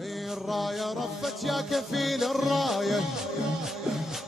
الراية رفت يا كفيل الراية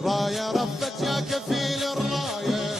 راية رفت يا كفيل الراية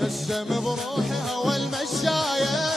نسم بروحها والمشاية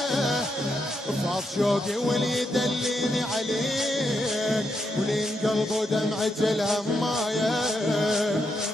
فاض شوقي واللي يدليني عليك ولين قلبه دمعة الهماية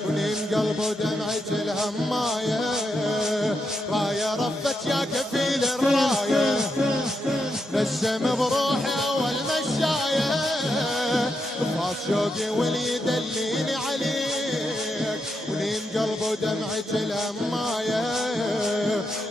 ولين قلبه دمعة الهماية راية رفت يا كفيل الراية نسم بروحي اول مشاية فاض شوقي واللي يدليني عليك. ولين قلبه دمعة الهماية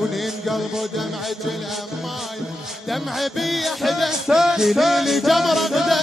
ولين قلبه دمعة الهماية دمع بي حدا قولي لي جمرة غدا.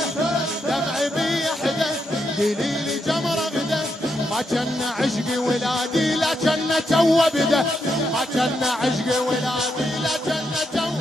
دمع بي حدا قولي لي جمرة غدا. ما كان عشقي ولادي لا كان تو بدا. ما كان عشقي ولادي لا كان تو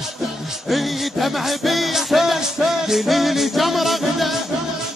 دمع بي حدا قولي لي جمرة غدا.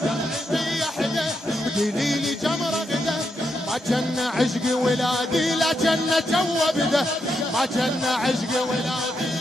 دمع بي حدا قولي لي جمرة غدا. ما كان عشقي ولادي لا كان تو بدا. ما كان عشقي ولادي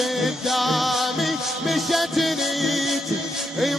قدامي مشت نيتي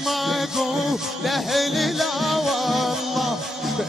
ما أقول لأهل لا والله.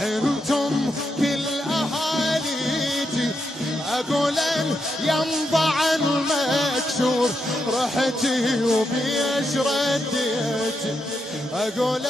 أنتم كل اهاليتي أقول ينضع المكسور رحتي وبيش رديتي أقول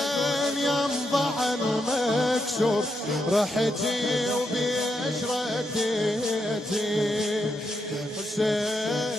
ينضع المكسور رحتي وبيش رديتي حسين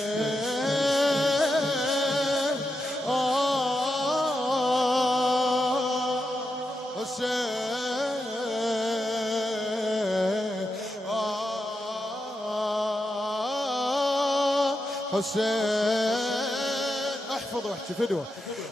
حسين. احفظ واحكي فدوه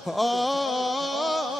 آه.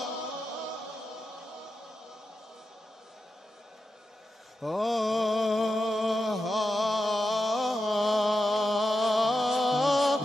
آه.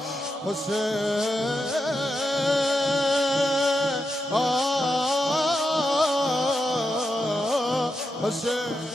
حسين. آه. حسين.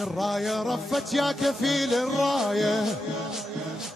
الراية رفت يا كفيل الراية.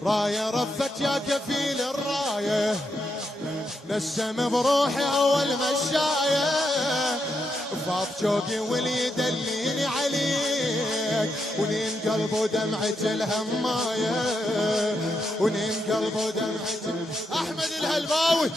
راية رفت يا كفيل الراية. نسم بروحي أول مشاية. فاض شوقي واللي يدليني ونين قلبه دمعة الهماية. ونين قلبه دمعة أحمد الهلباوي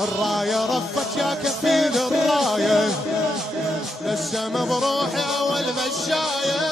الراية رفت يا كفيل الراية. نسم بروحي أول مشاية.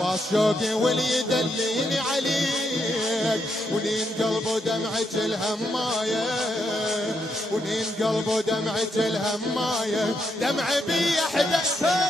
فاض شوقي واللي يدليني عليك. ونين قلبه دمعة الهماية. ونين قلبه دمعة الهماية. دمع بي حدا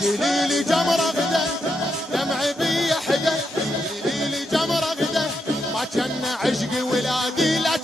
قولي لي جمرة غدا.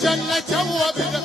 لا تو بدا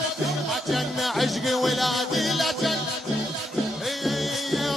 ما كان عشقي ولادي لا كان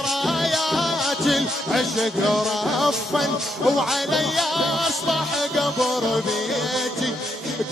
رايات العشق رفا. وعلي أصبح قبر بيتي.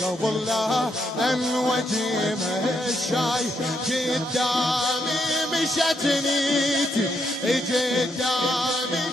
قبل لا أن وجهي مشاي. قدامي مشت نيتي. قدامي.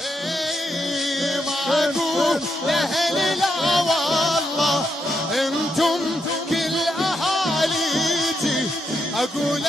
إي ما أقول لأهل لا والله. أنتم أقول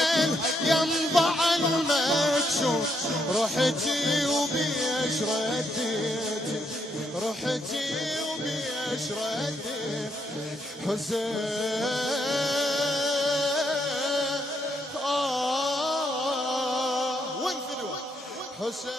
ينضع المكسور رحتي وبيش رديتي رحتي وبيش رديت حزين آه. وين فدوة حسين.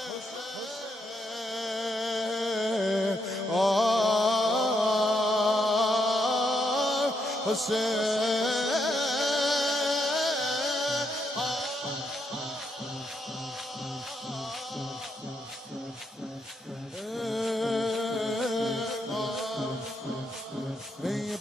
آه. حسين.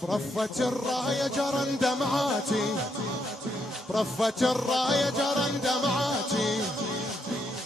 برفة الراية جرن دمعاتي. برفة الراية جرن دمعاتي.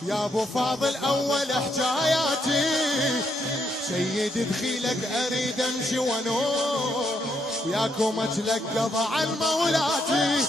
يا أبو فاضل أول حجاياتي سيد دخيلك أريد أمشي ونور وياكم اتلقض عن مولاتي.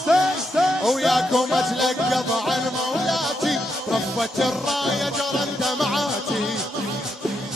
وياكم اتلقض عن مولاتي. رفت الرايه جرى دمعاتي.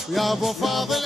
يا أبو فاضل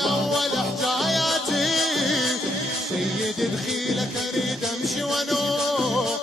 دخيلك أريد أمشي ونور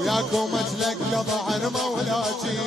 وياكم اتلقض عن مولاتي.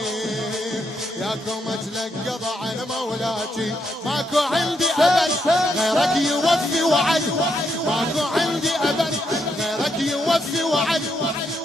ياكم اتلقض عن مولاتي. ماكو عندي أبد غيرك يوفي وعد. ماكو عندي أبد غيرك يوفي وعد.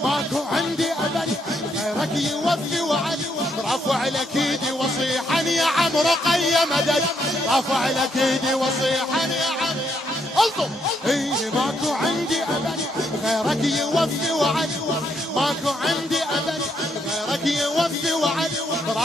ماكو عندي أبد غيرك يوفي وعد. رفع لك إيدي وصيحا يا عم رقي مدد رفع لك إيدي وصيحا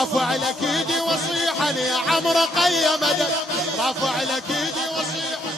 رفع لك ايدي وصيحا يا عم رقي مدد رفع لك ايدي وصيحا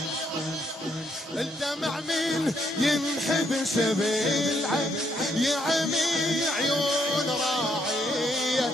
الدمع من ينحبس بالعين يعمي عيون راعية.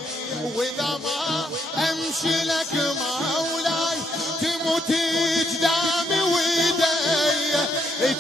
وإذا ما أمشي لك مولاي تموت قدامي ويدي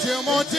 تموت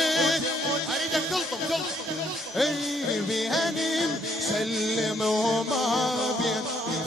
أريدك تلطم تلطم اي بهنين سلم وما بين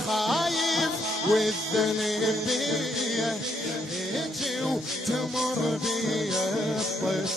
خايف والذنب بيه هيجي وتمر بي الطيف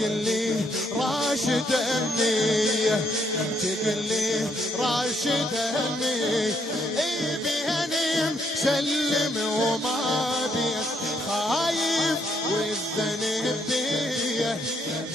لي راشد النية تقول لي راشد النية اي بهنيم سلم وما بين خايف والذنب بيه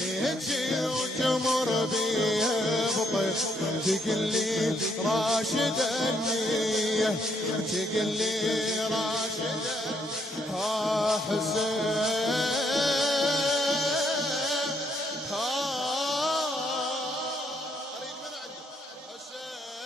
هيجي وتمر بي تقول لي راشد النية تقول لي راشد ها حسين عندك حسين.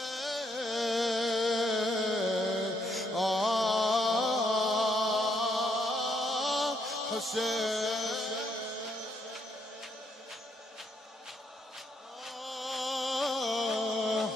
آه حسين.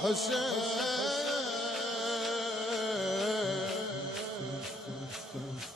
حسين.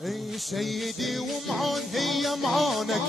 أي سيدي ومعون هي معونك.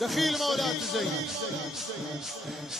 دخيل مولات زين.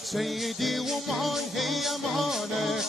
سيدي ومعون هي معونك.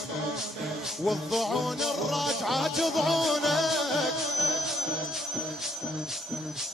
والضعون الراجعات ضعونك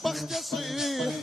بخت اصيح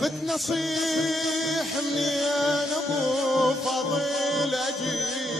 خد نصيح مني أنا أبو فضيل أجيب